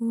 Де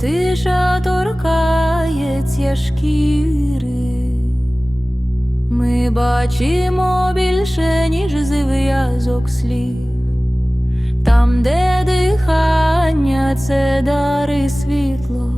тиша торкається шкіри, ми бачимо більше, ніж зв'язок слів. Там, де це дари світло,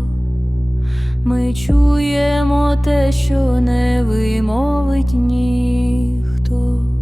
ми чуємо те, що не вимовить ніхто.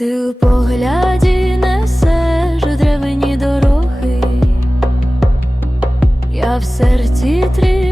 Ти в погляді несеш древні дороги, я в серці тримаю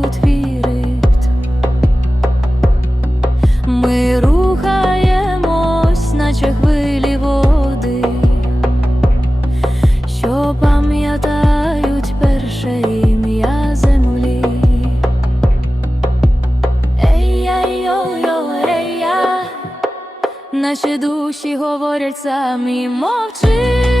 наші душі говорять самі мовчи.